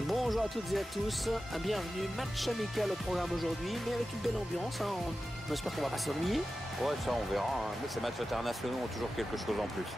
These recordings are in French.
Bonjour à toutes et à tous, bienvenue, match amical au programme aujourd'hui, mais avec une belle ambiance, hein. on espère qu'on va pas s'ennuyer. Ouais, ça on verra, hein. mais ces matchs internationaux ont toujours quelque chose en plus.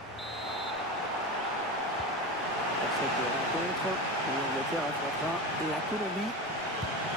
Cette rencontre, l'Angleterre affrontera la Colombie.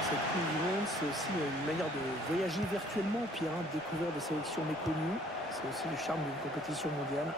Cette Coupe du Monde, c'est aussi une manière de voyager virtuellement, puis hein, de découvrir des sélections méconnues. C'est aussi le charme d'une compétition mondiale.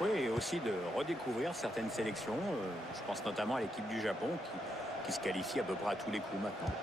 Oui, et aussi de redécouvrir certaines sélections. Euh, je pense notamment à l'équipe du Japon qui, qui se qualifie à peu près à tous les coups maintenant.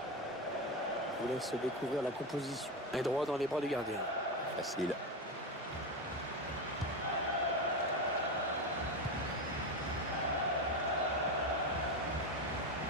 Je vous laisse découvrir la composition. Et droit dans les bras du gardien. Facile.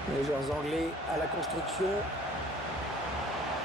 Les joueurs anglais à la construction.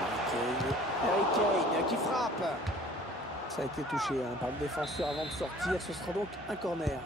Harry Kane. Harry Kane qui frappe. Ça a été touché hein, par le défenseur avant de sortir. Ce sera donc un corner.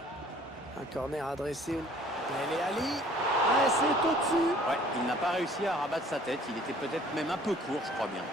Un corner adressé. Elle est Ali. Ah, c'est au-dessus. Ouais, il n'a pas réussi à rabattre sa tête. Il était peut-être même un peu court, je crois bien.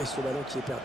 Et ce ballon qui est perdu.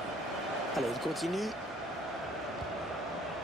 Allez, il continue.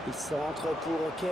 Il centre pour Kane.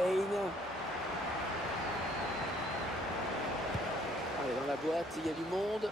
Allez, dans boîte, il y a du monde.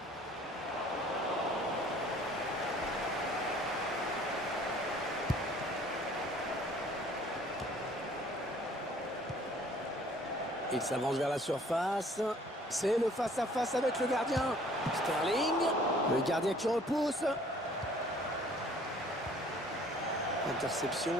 Il s'avance vers la surface. C'est le face-à-face avec le gardien. Sterling. Le gardien qui repousse. Interception.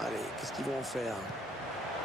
Allez, qu'est-ce qu'ils vont en faire?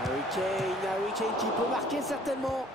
Harry Kane, Harry Kane qui peut marquer certainement.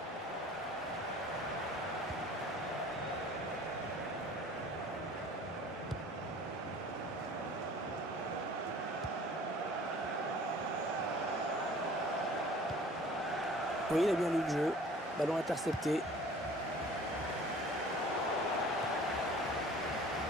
Oui, il a bien lu le jeu. Ballon intercepté.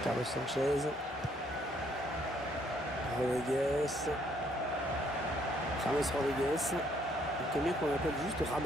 Carlos Sanchez. Rodriguez. James Rodriguez. Quelqu'un qu'on appelle juste Rames.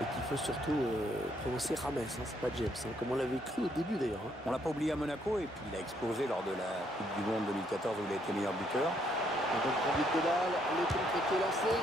Et qu'il faut surtout euh, prononcer Rames, hein, c'est pas James, hein, comme on l'avait cru au début d'ailleurs. hein. On l'a pas oublié à Monaco et puis il a explosé lors de la Coupe du Monde 2014 où il a été meilleur buteur. On donc prend but de balle, le contre qui est lancé.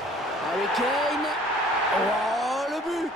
Harry Kane. Oh, le but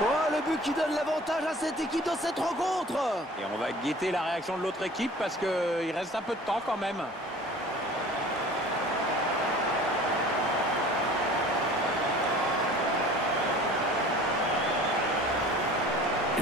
Oh, le but qui donne l'avantage à cette équipe dans cette rencontre Et on va guetter la réaction de l'autre équipe parce qu'il reste un peu de temps quand même.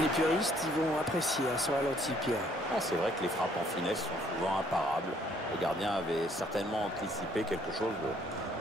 Les puristes, ils vont apprécier à son ralenti, Pierre. Ah, c'est vrai que les frappes en finesse sont souvent imparables. Le gardien avait certainement anticipé quelque chose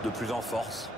de, de plus en force.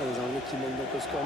Et les Anglais donc au score.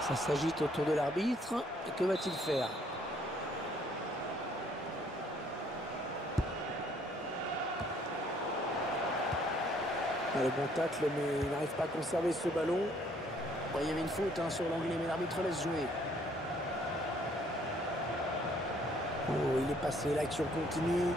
Ça s'agite autour de l'arbitre. Que va-t-il faire? Le bon tacle, mais il n'arrive pas à conserver ce ballon. Bon, il y avait une faute hein, sur l'anglais, mais l'arbitre laisse jouer. Oh, il est passé, l'action continue.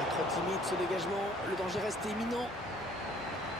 Un trop timide ce dégagement, le danger reste imminent.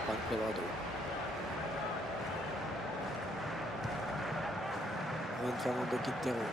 Juan Cuadrado. Juan Fernando Quintero.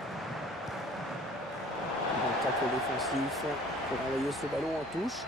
Bon tacle défensif pour envoyer ce ballon en touche.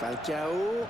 Falcao.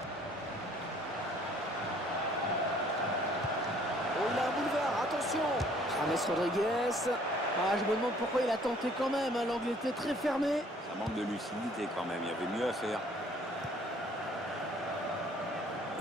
Oh, il a un boulevard, attention James Rodriguez. Ah, je me demande pourquoi il a tenté quand même, hein, l'angle était très fermé. Ça manque de lucidité quand même, il y avait mieux à faire.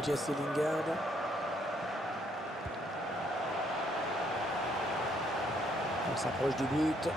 Jesse Lingard. On s'approche du but.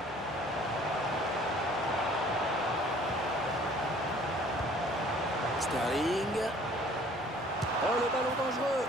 Sterling. Oh, le ballon dangereux.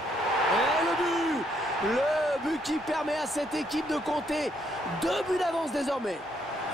Et le but Le but qui permet à cette équipe de compter deux buts d'avance désormais.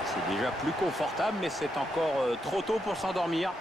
C'est déjà plus confortable, mais c'est encore euh, trop tôt pour s'endormir.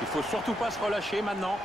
Il faut surtout pas se relâcher maintenant.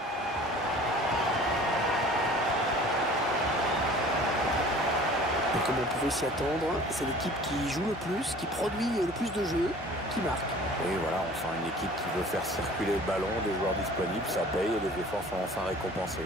Et comme on pouvait s'y attendre, c'est l'équipe qui joue le plus, qui produit le plus de jeux, qui marque. Et voilà, on sent une équipe qui veut faire circuler le ballon, des joueurs disponibles, ça paye et les efforts sont enfin récompensés.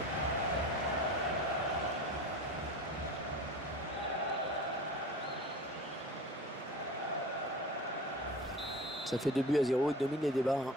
Ça fait 2 buts à 0, il domine les débats. hein.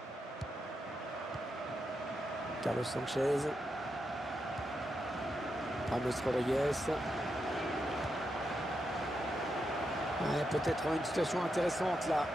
Carlos Sanchez. Ramos Rodriguez. Ouais, Peut-être une situation intéressante là.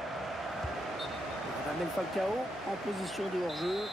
Radamel Falcao en position de hors-jeu.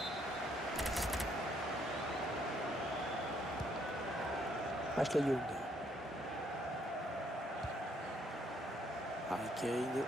Ashley Young. Harry Kane.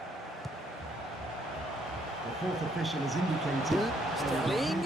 The fourth official has indicated. Sterling.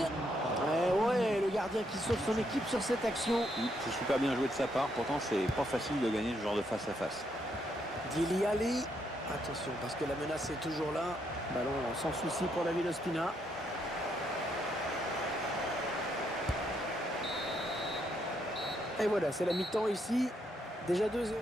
Ouais, ouais, le gardien qui sauve son équipe sur cette action. C'est super bien joué de sa part. Pourtant, c'est pas facile de gagner ce genre de face à face. Dili Ali. Attention, parce que la menace est toujours là. Ballon sans souci pour David Ospina. Et voilà, c'est la mi-temps ici. Déjà 2-0.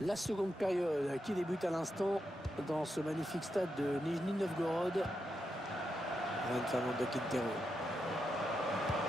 La seconde période qui débute à l'instant dans ce magnifique stade de Nijni Novgorod. Juan Fernando Quintero.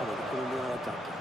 Allez, à l'attaque.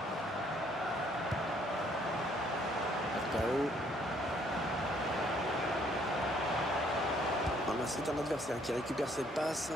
C'est un adversaire qui récupère cette passe.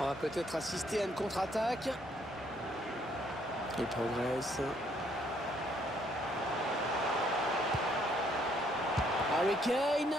On va peut-être assister à une contre-attaque. Il progresse. Harry Kane.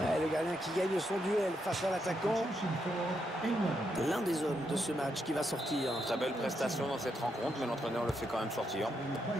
Ouais, le gardien qui gagne son duel face à l'attaquant. L'un des hommes de ce match qui va sortir. Très belle prestation dans cette rencontre, mais l'entraîneur le fait quand même sortir.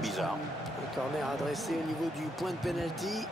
Bizarre. Le corner adressé au niveau du point de penalty.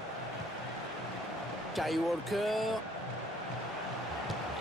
Kai Walker.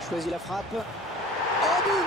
Choisit la frappe. Oh but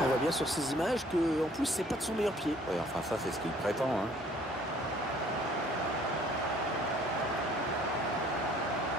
On voit bien sur ces images que en plus c'est pas de son meilleur pied. Oui, enfin ça c'est ce qu'il prétend. hein.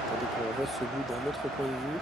Attendez qu'on revoie ce bout d'un autre point de vue.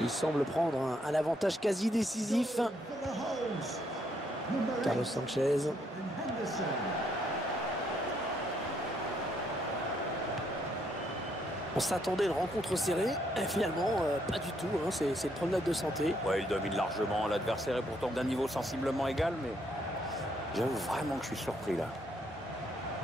Il semble prendre un, un avantage quasi décisif. Carlos Sanchez. On s'attendait à une rencontre serrée. Et finalement, euh, pas du tout. hein. C'est une promenade de santé. Ouais, il domine largement. L'adversaire est pourtant d'un niveau sensiblement égal, mais j'avoue vraiment que je suis surpris là.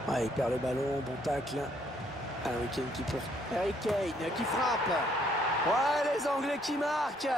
Ouais, il perd le ballon, bon tacle. Qui porte. Harry Kane qui frappe. Ouais, les Anglais qui marquent.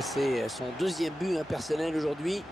C'est son deuxième but hein, personnel aujourd'hui.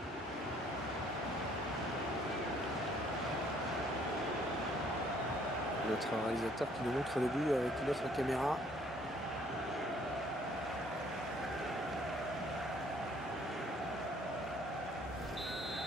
Notre réalisateur qui nous montre le but avec une autre caméra.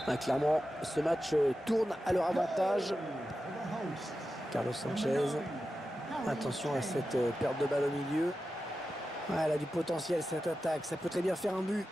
Ah, clairement, ce match euh, tourne à leur avantage. Carlos Sanchez. Attention à cette euh, perte de balle au milieu. Ah, elle a du potentiel cette attaque. Ça peut très bien faire un but.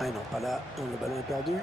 Ah non, pas là. Le ballon est perdu.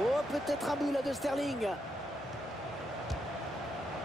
Oh, peut-être un but là de Sterling.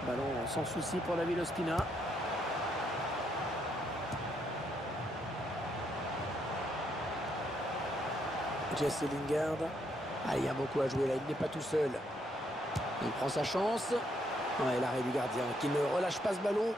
Ballon sans souci pour David Ospina. Jesse Lingard. Ah, il y a beaucoup à jouer là, il n'est pas tout seul. Il prend sa chance. Ouais, l'arrêt du gardien qui ne relâche pas ce ballon.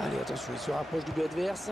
Allez, attention, il se rapproche du but adverse.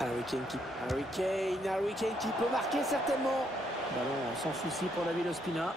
Harry Kane qui... Harry Kane, Harry Kane qui peut marquer certainement. Ballon sans souci pour David Ospina.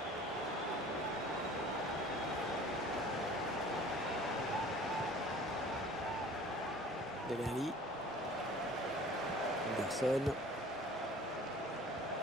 Dele Alli. Anderson.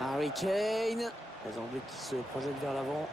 Harry Kane. Les Anglais qui se projettent vers l'avant.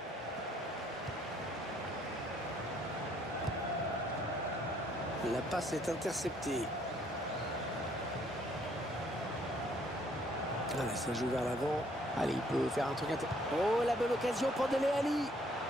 La passe est interceptée. Voilà, ça joue vers l'avant. Allez, il peut faire un truc. Oh, la belle occasion pour Dele Alli.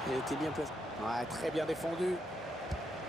Il était bien placé. Ouais, très bien défendu.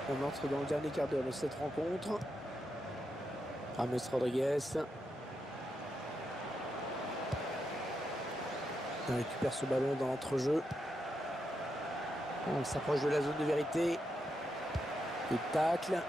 On entre dans le dernier quart d'heure de cette rencontre. Rames Rodriguez. Récupère ce ballon dans l'entrejeu. On s'approche de la zone de vérité. Il tacle.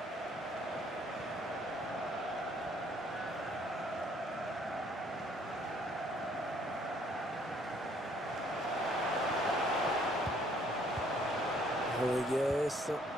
Rodriguez.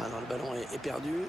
Ah non, le ballon est, est perdu.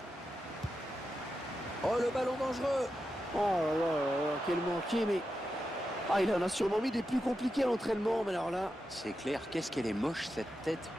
Oh, le ballon dangereux Oh là là, là, là, quel manqué, mais... Ah, il en a sûrement mis des plus compliqués à l'entraînement, mais alors là... C'est clair, qu'est-ce qu'elle est moche cette tête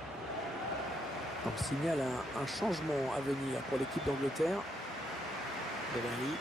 On signale un, un changement à venir pour l'équipe d'Angleterre. Delali.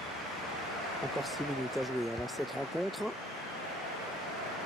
Encore 6 minutes à jouer avant cette rencontre.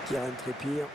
Kieran Trépire.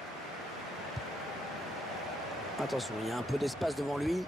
Attention, il y a un peu d'espace devant lui.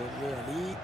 Dele Ali.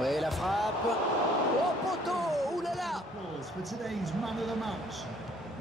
Ouais, la frappe. Oh, poteau Oulala Applause for today's man of the match.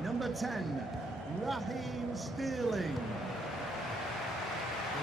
Number 10, Raheem Sterling.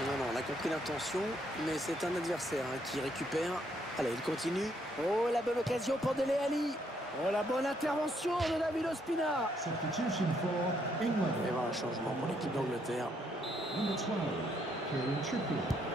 Non, non, on a compris l'intention, mais c'est un adversaire hein, qui récupère. Allez, il continue. Oh, la bonne occasion pour Dele Ali. Oh, la bonne intervention de David Ospina. Substitution for England. Il va y avoir un changement pour l'équipe d'Angleterre. Number 12, Kieran Trippier.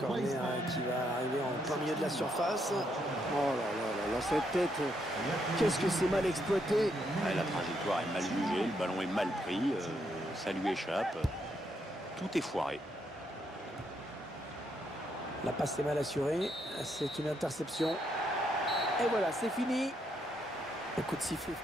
Corner euh, qui va arriver en plein milieu de la surface. Oh là là là là, cette tête, euh, qu'est-ce que c'est mal exploité. Ouais, La trajectoire est mal jugée, le ballon est mal pris, euh, ça lui échappe. Tout est foiré. La passe est mal assurée. C'est une interception. Et voilà, c'est fini. Un coup de sifflet.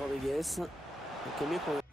Rodriguez. Donc, mieux qu'on-